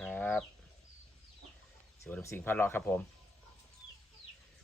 ครับสิวันสิงห์พัดรอครับผม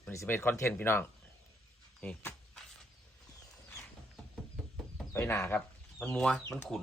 วันนี้สิเป็นคอนเทนต์พี่น้อง นี่ไปหนาครับ มันมัว มันขุ่น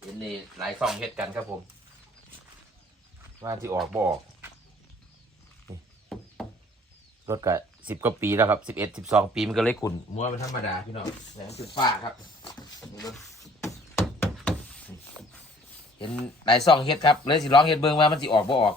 เห็นนี่หลายซองเฮ็ดกันครับผม ว่าที่ออกบออกนี่รถกะสิบกว่าปีแล้วครับสิบเอ็ดสิบสองปีมันก็เลยขุ่นมัวเป็นธรรมดาพี่น้องแหลมจุดฝ้าครับ เห็นหลายซองเฮ็ดครับเลยสิร้องเฮ็ดเบิ่งว่ามันสิออกบ่ออก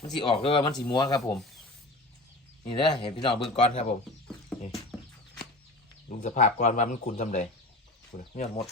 มันสิออกหรือว่ามันสิมัวครับ ผม นี่เด้อเห็นพี่น้องเบิ่งก่อนครับผมนี่ดูสภาพก่อนว่ามันขุ่นทำใดคุณเนี่ยหมด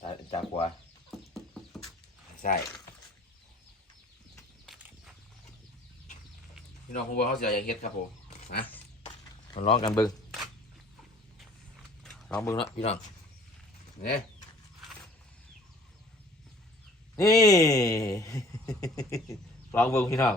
ตาจากขวาใช่พี่น้องผมว่าเขาเสียอย่างเฮ็ดครับผมนะมาลองกันเบิ่งลองเบิ่งเนาะพี่น้องเนี่ย นี่ลองเบิ่งพี่น้อง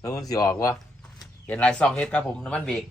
แล้วมันสิออกว่าเห็นลายซองเฮ็ดครับผมน้ำมันเบรก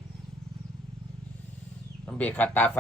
น้ำเบรกขัดตาไฟ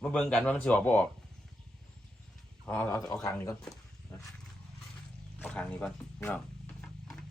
มาเบิ่งกันว่ามันสิออกบ่ออกเอาเอาเอาเอาคางนี้ก่อนเอาคางนี้ก่อนพี่น้อง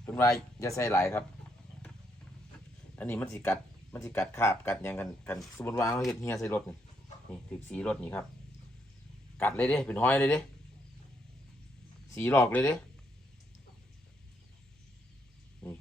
เป็นว่าอย่าใส่หลายครับ อันนี้มันสิกัดมันสิกัดคาบกัดยังกันกันสมมติว่าเขาเฮ็ดเฮียใส่รถนี่นี่ถึกสีรถนี่ครับ กัดเลยเด้เป็นห้อยเลยเด้ สีหลอกเลยเด้นี่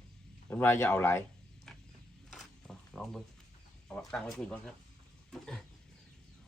เป็นว่าอย่าเอาหลลองเบิ่งเอาตั้งไว้พื้นก่อนครับ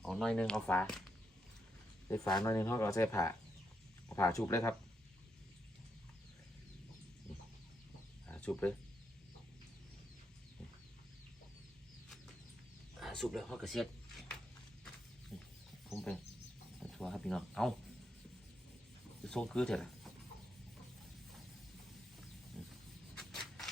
เอาหน่อยหนึงเอาฝาใส่ฝาหน่อยหนึงเขาก็เอาใส่ผ่าผ่าชุบเลยครับผ่าชุบเลยผ่าชุบเลยเขากระเสียดผมไปชัวร์ครับพี่น้องเอา ทรงคือเถอะล่ะ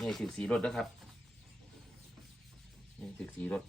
นี่ถึกสีรถนะครับนี่ถึกสีรถ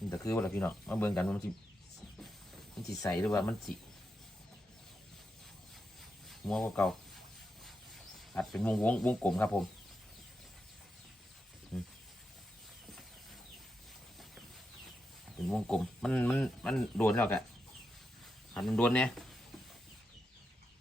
นี่แต่คือว่าละพี่น้องมาเบิ่งกันว่ามันสิมันสิใสหรือว่ามันสิมัวกว่าเก่าอัดเป็นวงวงวงกลมครับผมอืมเป็นวงกลมมันมันมันโดนแล้วกะ อันโดนเนี่ย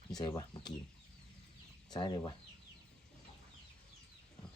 นี่ใส่วะเมื่อกี้ใช่เลยวะ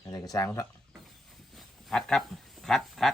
อะไรกระช่างเถอะคัดครับ คัดคัด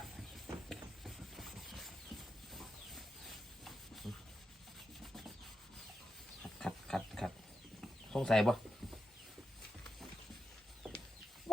ขัดขัดขัดสงสัยปะ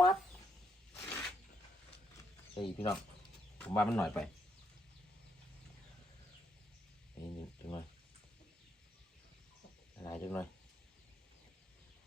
วัดใส่พี่น้องผมว่ามันหน่อยไปนี่นี่จังหน่อยอะไร จังหน่อย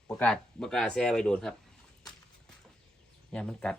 ประกาศประกาศแซ่ไปโดนครับอย่ามันกัด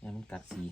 อย่ามันกัดสี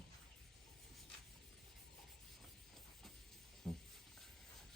อืม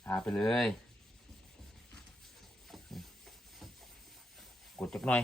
พาไปเลย กดจักหน่อย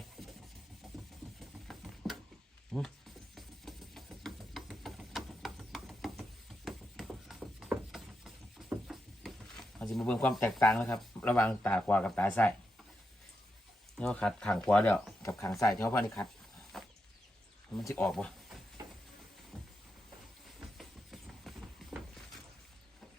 เราจะมาเบิ่งความแตกต่างนะครับ ระหว่างตาขวากับตาซ้ายเนี่ยขัดขางขวาเดี๋ยวกับขางซ้ายเท่าว่านี่ขัด มันจะออกปะ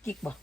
กิ๊กปะ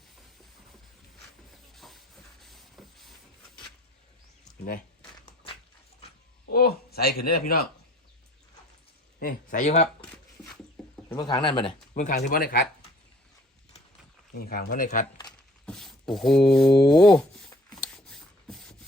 เป็นไงโอ้ใส่ขึ้นได้แล้วพี่น้องนี่ใส่อยู่ครับเป็นเบื้องขางนั่นไปไหนเบื้องขางที่พ่อได้คัดนี่ขางพ่อได้คัด โอ้โห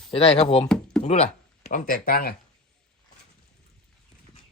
ใช้ได้ครับผมมึงดูล่ะความแตกต่างอะ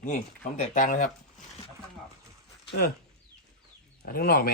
นี่ความแตกต่างเลยครับเอออันข้งนอกไหม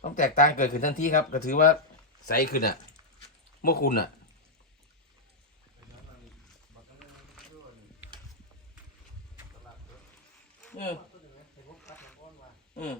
ความแตกต่างเกิดขึ้นทันทีครับ ก็ถือว่าใสขึ้นอะเมื่อคุณอะเออเออ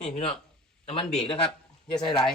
นี่พี่น้องน้ำมันเบรกนะครับ อย่าใส่หลาย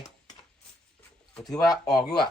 ก็ถือว่าออกอยู่อะ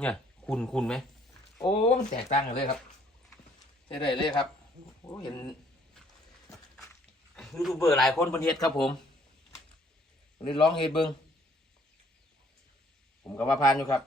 เนี่ยคุณคุณไหม โอ้มันแตกต่างกันเลยครับได้เลยครับโอ้เห็นยูทูบเบอร์หลายคนบนเฮ็ดครับผมวันนี้ร้องเฮ็ดเบิงผมก็ว่าพานอยู่ครับ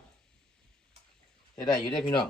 ใช่ได้อยู่ได้พี่น้อง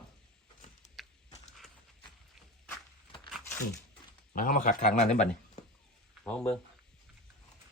มาเข้ามาขัดขางนั่นได้บัดนี้ลองเบิ้ง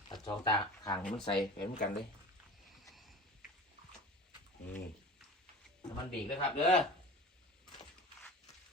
ตัดจองตาขางให้มันใส่เห็นเหมือนกันเลยนี่น้ำมันเบรกด้วยครับเด้อ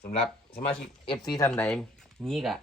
สำหรับสมาชิก FC ท่านใดมีกะ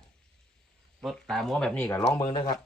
รถตามัวแบบนี้กะลองเบิ้งนะครับ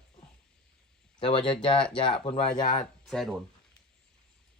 แต่ว่าอย่าอย่าอย่าเพิ่นว่าอย่าแซ่โดน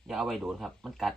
อย่าเอาไว้โดนครับ มันกัด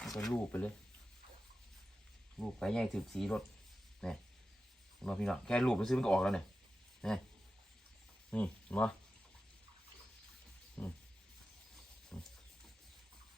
มันก็ลูบไปเลยลูบไปแย่งถือสีรถนี่เห็นบ่พี่น้องแค่ลูบไปซื้อมันก็ออกแล้วเนี่ยนี่ นี่มอื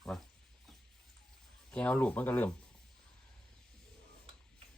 มาแค่เอาลูบมันก็เริ่ม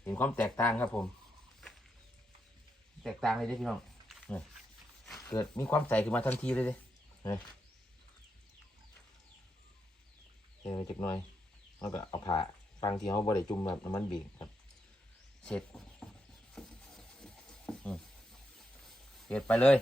เห็นความแตกต่างครับผม แตกต่างเลยเด้พี่น้องเกิดมีความใสขึ้นมาทันทีเลยเด้เทไปจักหน่อย แล้วก็เอาผ้าฟังที่เขาบริจุ่มแบบน้ำมันบรกครับ เสร็จเสร็จไปเลย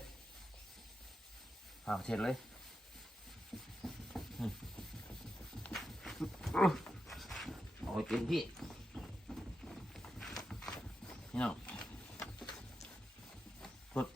เอาเสร็จเลยอืมเอาไปเต็มที่นี่เนาะรถ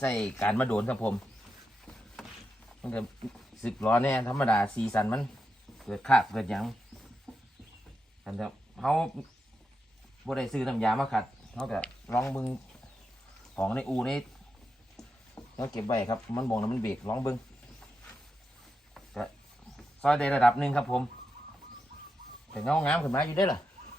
ใส่การมาโดนครับผม มันก็สิบล้อเนี่ยธรรมดาสีสันมัน เกิดขาดเกิดยังอันเดียวเขาบ่ได้ซื้อน้ำยามาขัดเขาก็ลองเบึงของในอูนี่ เขาเก็บไว้ครับ มันบ่งแล้วมันเบรกลองเบึงก็ซอยได้ระดับหนึ่งครับผม แต่เงางามขึ้นมาอยู่ได้ล่ะ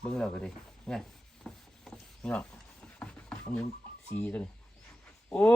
เบึงแล้วก็ดีเนี่ยนี่เนาะอันนี้สีตัวนี้โอ้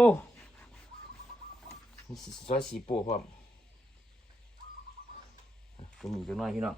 มีสีซอยสีโป้พร้อมจะมีจังน้อยพี่น้อง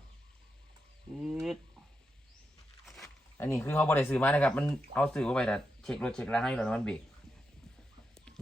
อันนี้คือเขาบริซื้อมานะครับ มันเอาซื้อมาไปแต่เช็ครถเช็คล้างให้แล้วมันเบรก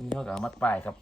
นี่เขาก็เอามัดป้ายครับ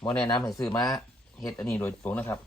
โมแนะนำให้ซื้อมาเฮ็ดอันนี้โดยตรงนะครับ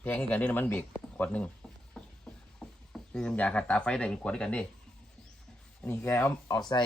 แพงขึ้นกันด้น้ำมันเบรกขวดหนึ่งซื้อน้ำยาขัดตาไฟได้เป็นขวดด้วยกันดิอันนี้แค่เอาเอาใส่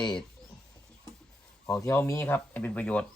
ของที่เขามีครับให้เป็นประโยชน์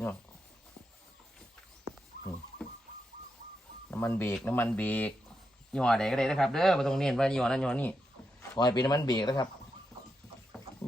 นี่น้ำมันเบรกน้ำมันเบรกยี่ห้อใดก็ได้นะครับ เด้อไม่ต้องเน้นว่ายี่ห้อนั้นยี่ห้อนี้ขอให้เป็นน้ำมันเบรกนะครับ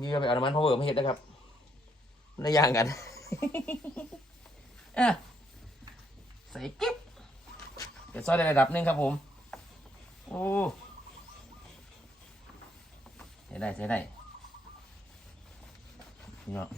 ยี่ห้อไปเอาน้ำมันพาวเวอร์มาเห็ดนะครับได้ย่างกันอะใส่กิ๊บเดี๋ยวซอยได้ระดับหนึงครับผม โอ้ใช้ได้ใช้ได้นี่เนาะ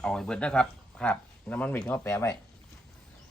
เอาไว้เบิดนะครับ ครับ น้ำมันเบรกเขาแปะไว้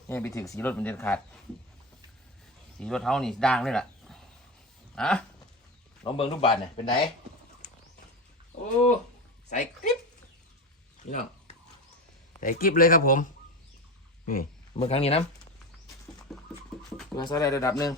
นี่ไปถึงสีรถมันเด็ดขาด สีรถเขานี่ด่างเลยล่ะอะลองเบิ่งรูปบาทเนี่ยเป็นไงโอ้ใส่คลิปนี่น้องใส่คลิปเลยครับผม นี่เมื่อครั้งนี้นะเพื่อใช้ได้ระดับหนึ่ง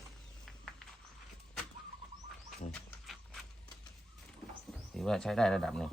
ถือว่าใช้ได้ระดับหนึ่ง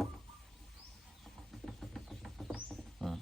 อืม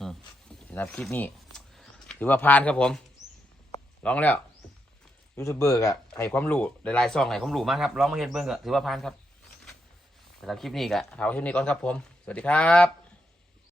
อืม สำหรับคลิปนี้ ถือว่าผ่านครับผมร้องแล้วยูทูบเบอร์ก็ให้ความรู้ได้ลายซองให้ความรู้มากครับร้องมาเห็นเบิ่งก็ถือว่าผ่านครับสำหรับคลิปนี้ก็เอาคลิปนี้ก่อนครับผม สวัสดีครับ